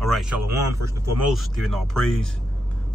All right, Shalom, first and foremost, giving all praise,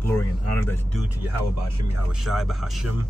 glory, and honor that's due to Yahweh Bashim, Yahweh Shai, Bahashim,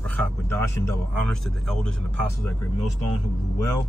Rachak Badash, and double honors to the elders and apostles at Great Millstone who do well.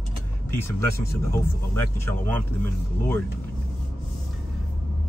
Peace and blessings to the hopeful elect, and Shalom to the men of the Lord.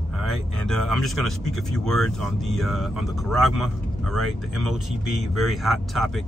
All right, and uh, I'm just going to speak a few words on the uh, on the Charagma. All right, the MOTB, very hot topic.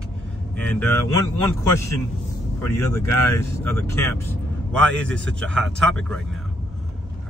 And uh, one one question for the other guys, other camps, why is it such a hot topic right now?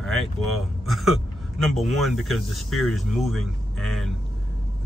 All right, well, number one, because the spirit is moving and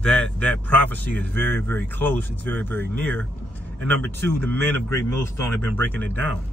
that that prophecy is very, very close. It's very, very near. And number two, the men of Great Millstone have been breaking it down.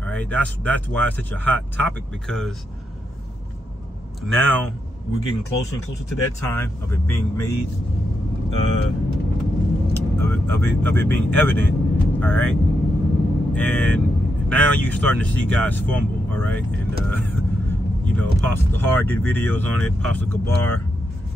All right, that's that's why it's such a hot topic because now we're getting closer and closer to that time of it being made, uh, of it, of it, of it being evident. All right, and now you're starting to see guys fumble. All right, and uh, you know Apostle Kahar did videos on it. Apostle Gabar,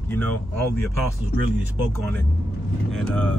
you know, all the apostles really spoke on it, and uh,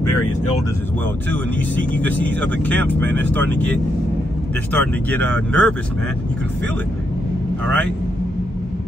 various elders as well too. And you see, you can see these other camps, man. They're starting to get, they're starting to get uh, nervous, man. You can feel it. All right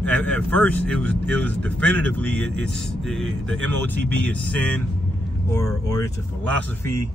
at, at, first it was it was definitively it, it's it, the MOTB is sin or or it's a philosophy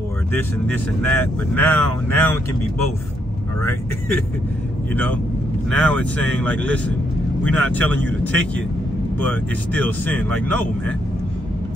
or this and this and that but now now it can be both all right you know now it's saying like listen we're not telling you to take it but it's still sin like no man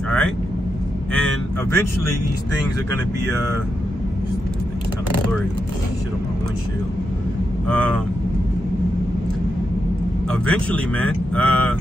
all right and eventually these things are going to be uh it's kind of blurry shit on my windshield um eventually, man, uh,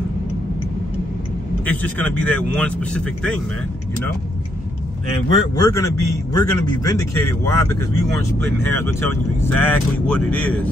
it's just gonna be that one specific thing, man. You know, and we're we're gonna be we're gonna be vindicated. Why? Because we weren't splitting hairs. We're telling you exactly what it is,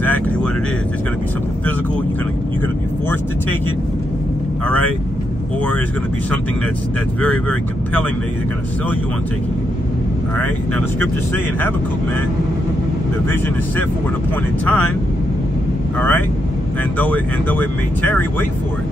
exactly what it is. It's gonna be something physical. You're gonna you're gonna be forced to take it. All right, or it's gonna be something that's that's very very compelling that they're gonna sell you on taking it. All right. Now the scriptures say in Habakkuk, man, the vision is set for an appointed time. All right and though it and though it may tarry, wait for it.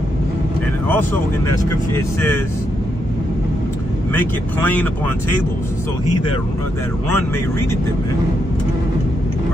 And also in that scripture it says, "Make it plain upon tables, so he that that run may read it them, man,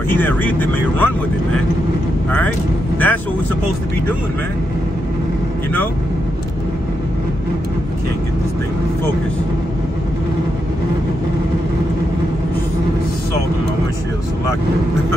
he that read it may run with it, man." All right, that's what we're supposed to be doing, man. You know, can't get this thing to focus. Salt on my windshield, so lock it.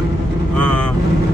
um,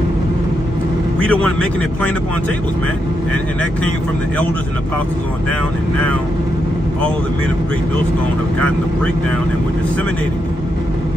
we the one making it plain up on tables, man. And, and that came from the elders and apostles on down. And now all of the men of Great Millstone have gotten the breakdown and we're disseminating it.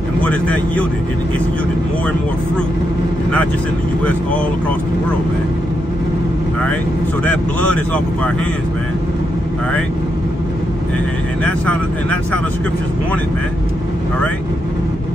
And what has that yielded? It, it's yielded more and more fruit, and not just in the U.S., all across the world, man. All right. So that blood is off of our hands, man. All right. And, and that's how the, and that's how the scriptures want it, man. All right.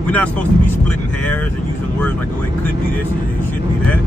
We're not supposed to be splitting hairs and using words like, oh, it could be this, it should be that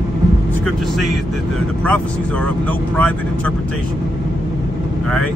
scripture says that the, the prophecies are of no private interpretation. All right?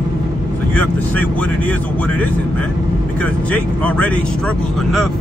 So you have to say what it is or what it isn't, man. Because Jake already struggles enough,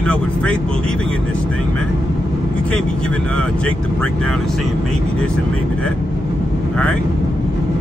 you know, with faith believing in this thing, man. You can't be giving uh, Jake the breakdown and saying maybe this and maybe that. All right?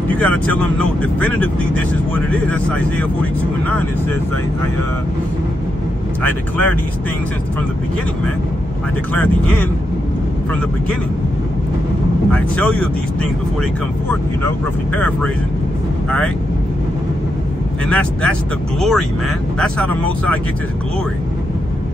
You got to tell him, no, definitively, this is what it is. That's Isaiah 42 and 9. It says, I, I, uh, I declare these things from the beginning, man. I declare the end from the beginning. I tell you of these things before they come forth, you know, roughly paraphrasing. All right. And that's that's the glory, man. That's how the Most High gets his glory.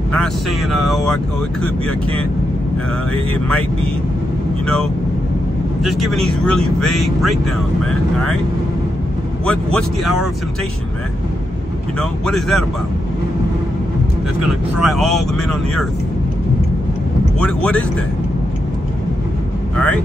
Not saying, uh, oh, I, oh, it could be, I can't, uh, it, it might be, you know. Just giving these really vague breakdowns, man. All right. What what's the hour of temptation, man? You know, what is that about? That's gonna try all the men on the earth. What what is that? All right.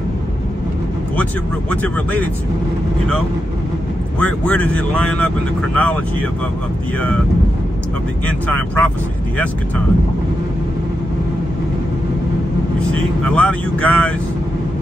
What's it what's it related to? You know, where where does it line up in the chronology of of, of the uh, of the end time prophecies, the eschaton? You see, a lot of you guys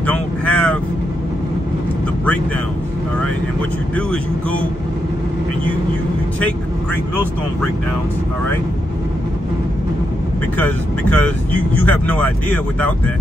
don't have the breakdowns. All right, and what you do is you go and you you, you take great millstone breakdowns. All right because because you you have no idea without that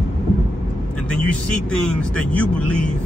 and then you see things that you believe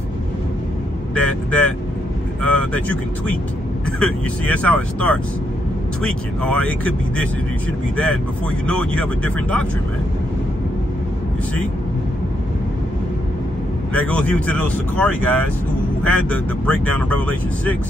that that uh, that you can tweak. you see, that's how it starts. Tweaking. or it could be this, it should be that. Before you know it, you have a different doctrine, man. You see? That goes even to those Sicarii guys who had the, the breakdown of Revelation 6,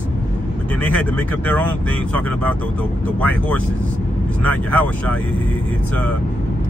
but then they had to make up their own thing talking about the, the, the white horses. It's not Yahweh it, it, it's, uh,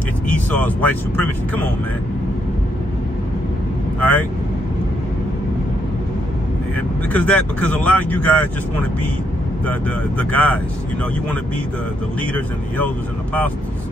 it's Esau's white supremacy. Come on, man. All right? Because that, because a lot of you guys just want to be the, the, the guys, you know, you want to be the, the leaders and the elders and the apostles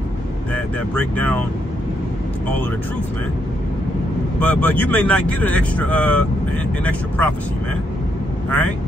that, that break down all of the truth, man. But but you may not get an extra uh an extra prophecy, man. All right.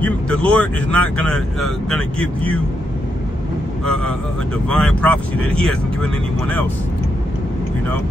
You the Lord is not gonna uh, gonna give you a, a, a divine prophecy that He hasn't given anyone else. You know,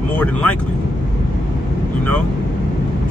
more than likely. You know,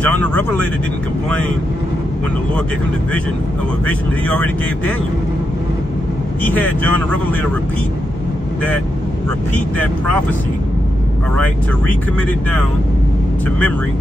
John the Revelator didn't complain when the Lord gave him the vision of a vision that He already gave Daniel. He had John the Revelator repeat that repeat that prophecy all right, to recommit it down to memory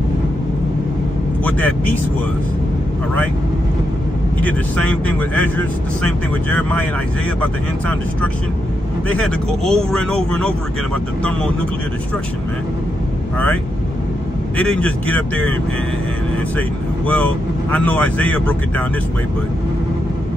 what that beast was, all right? He did the same thing with Ezra, the same thing with Jeremiah and Isaiah about the end time destruction. They had to go over and over and over again about the thermonuclear destruction, man, all right? They didn't just get up there and, and, and say, well, I know Isaiah broke it down this way, but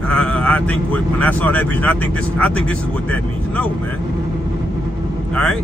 uh, I think when I saw that vision, I think this, I think this is what that means. No, man. All right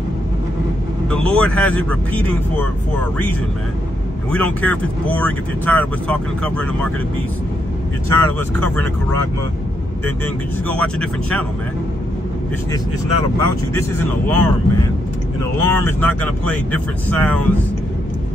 the Lord has it repeating for, for a reason, man. And we don't care if it's boring, if you're tired of us talking and covering the mark of the beast, you're tired of us covering the Charagma, then, then just go watch a different channel, man. It's, it's, it's not about you. This is an alarm, man. An alarm is not going to play different sounds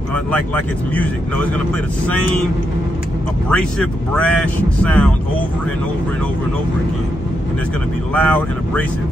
like, like it's music. No, it's to play the same abrasive, brash sound over and over and over and over again. And it's to be loud and abrasive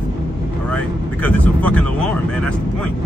All right, Because it's a fucking alarm, man. That's the point.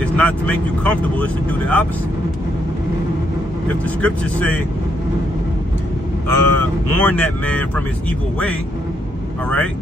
It's not to make you comfortable, it's to do the opposite. If the scriptures say, uh, warn that man from his evil way, all right?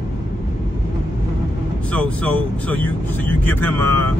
So, so, so you, so you give him uh,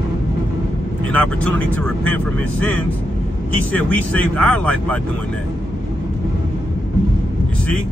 an opportunity to repent from his sins. He said we saved our life by doing that. You see?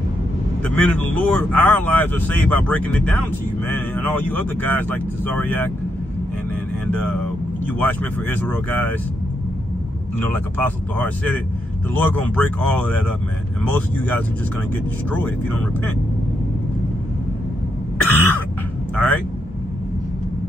the men of the Lord, our lives are saved by breaking it down to you, man. And all you other guys like the Zariac and and, and uh, you Watchmen for Israel guys, you know, like Apostle Tahar said it, the Lord gonna break all of that up, man. And most of you guys are just gonna get destroyed if you don't repent. all right?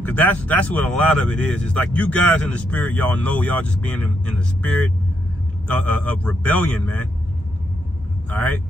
Cause that's that's what a lot of it is. It's like you guys in the spirit, y'all know y'all just being in, in the spirit uh, uh, of rebellion, man. All right?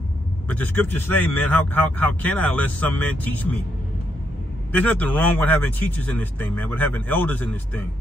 But the scriptures say, man, how, how, how can I unless some man teach me? There's nothing wrong with having teachers in this thing, man, with having elders in this thing.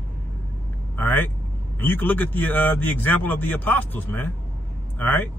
All right? And you can look at the uh, the example of the apostles, man. All right?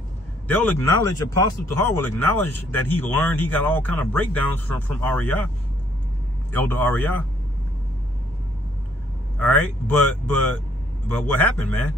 They'll acknowledge, Apostle Tahar will acknowledge that he learned, he got all kind of breakdowns from, from Ariyah, Elder Ariyah. All right? But, but, but what happened, man?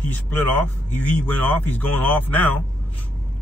He split off. He, he went off. He's going off now.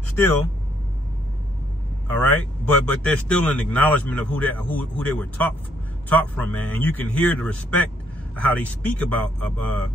Still, all right but but there's still an acknowledgement of who they who, who they were taught taught from man and you can hear the respect how they speak about uh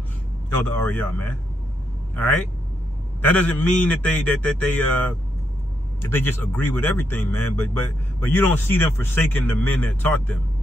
elder Ariyah, man all right that doesn't mean that they that, that they uh that they just agree with everything man but but but you don't see them forsaking the men that taught them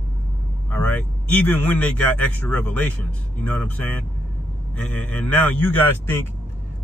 all right even when they got extra revelations you know what i'm saying and, and, now you guys think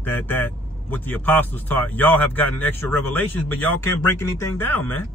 that that what the apostles taught. Y'all have gotten extra revelations, but y'all can't break anything down, man.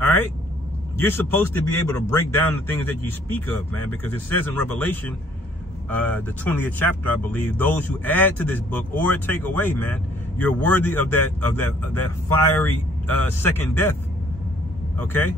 All right? You're supposed to be able to break down the things that you speak of, man, because it says in Revelation, uh, the 20th chapter, I believe, those who add to this book or take away, man, you're worthy of that of that of that fiery uh, second death. Okay?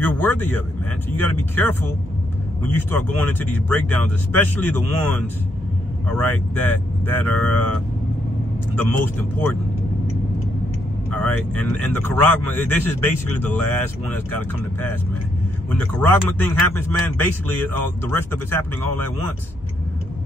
You're worthy of it, man. So you got to be careful when you start going into these breakdowns, especially the ones, all right, that that are uh, the most important. All right, and and the Charagma, this is basically the last one that's got to come to pass, man. When the Charagma thing happens, man, basically uh, the rest of it's happening all at once.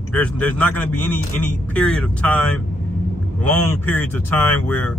There's there's not going to be any any period of time, long periods of time where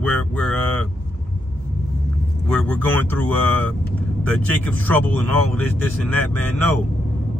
where where uh where we're going through uh the Jacob's trouble and all of this this and that, man. No,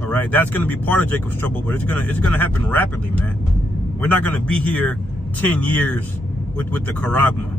all right, that's going to be part of Jacob's trouble, but it's gonna it's gonna happen rapidly, man. We're not going to be here 10 years with, with the Charagma.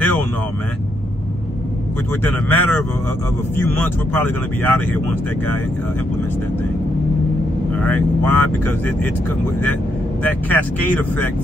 Hell no, man. With, within a matter of a, of a few months, we're probably going to be out of here once that guy uh, implements that thing. All right. Why? Because it, it's that that cascade effect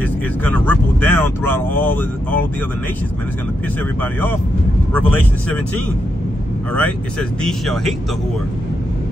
is, is going to ripple down throughout all of the, all of the other nations, man. It's going to piss everybody off. Revelation 17. All right. It says, "These shall hate the whore."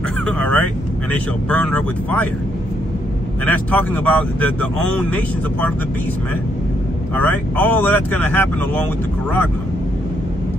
all right, and they shall burn her with fire. And that's talking about the the own nations are part of the beast, man. All right. All of that's going to happen along with the charagma.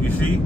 You see.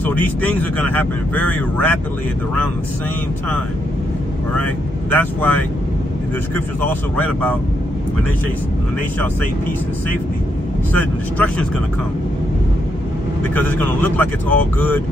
So these things are going to happen very rapidly at around the same time. All right. That's why the scriptures also write about when they say when they shall say peace and safety, sudden destruction is going to come because it's going to look like it's all good.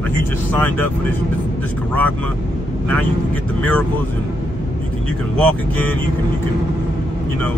Like you just signed up for this this, this charagma. Now you can get the miracles and you can you can walk again. You can you can you know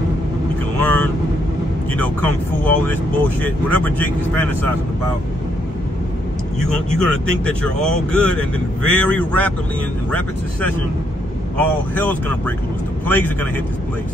you can learn you know kung fu all this bullshit whatever Jake is fantasizing about you're gonna, you're gonna think that you're all good, and then very rapidly, in, in rapid succession, all hell's gonna break loose. The plagues are gonna hit this place.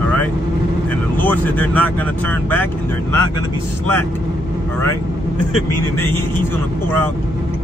All right, and the Lord said they're not gonna turn back, and they're not gonna be slack. All right, meaning that he, He's gonna pour out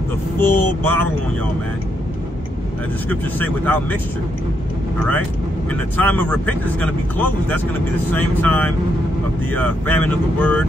the full bottle on y'all, man. As the scriptures say, without mixture. All right, and the time of repentance is gonna be closed. That's gonna be the same time of the uh, famine of the word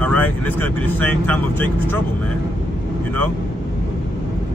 all right, and it's gonna be the same time of Jacob's trouble, man. You know.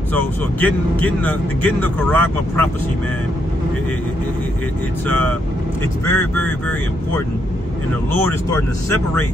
So so getting getting the, the getting the charagma prophecy, man. It, it, it, it's uh it's very very very important, and the Lord is starting to separate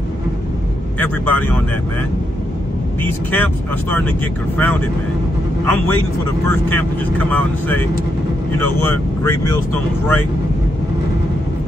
everybody on that, man. These camps are starting to get confounded, man. I'm waiting for the first camp to just come out and say, you know what, Great Millstone was right.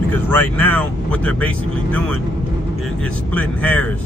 Because right now, what they're basically doing is, is splitting hairs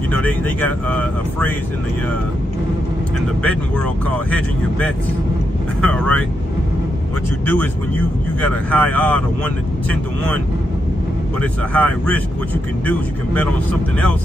you know, they, they got uh, a phrase in the uh, in the betting world called hedging your bets. All right. What you do is when you you got a high odd of one to ten to one, but it's a high risk. What you can do is you can bet on something else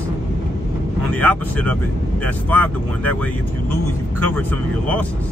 on the opposite of it. That's five to one. That way, if you lose, you've covered some of your losses.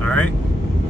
All right.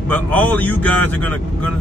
But all of you guys are gonna gonna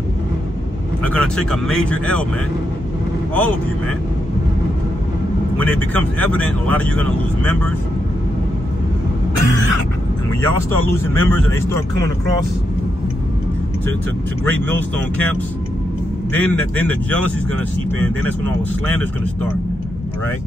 are gonna take a major L, man. All of you, man when it becomes evident, a lot of you are to lose members. and when y'all start losing members and they start coming across to, to, to great millstone camps, then that then the jealousy is going to seep in. Then that's when all the slander is going to start. All right.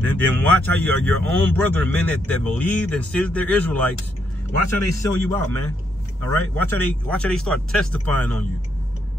Then then watch how your your own brother men that, that believed and said they're Israelites, watch how they sell you out, man. All right. Watch how they watch how they start testifying on you.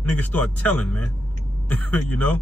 Niggas start telling, man. you know.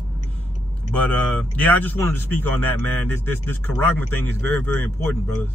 But uh, yeah, I just wanted to speak on that, man. This this this charagma thing is very very important, brothers.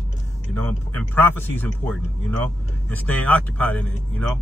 You know, and, and prophecy is important. You know, and staying occupied in it. You know.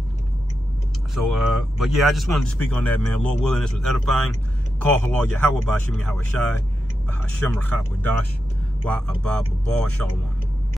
So, uh, but yeah, I just wanted to speak on that, man. Lord willing, this was edifying. Call halal Yahweh Bashim Yahweh Shai. Hashem Rachat Wadash. Wa Abba Shalom.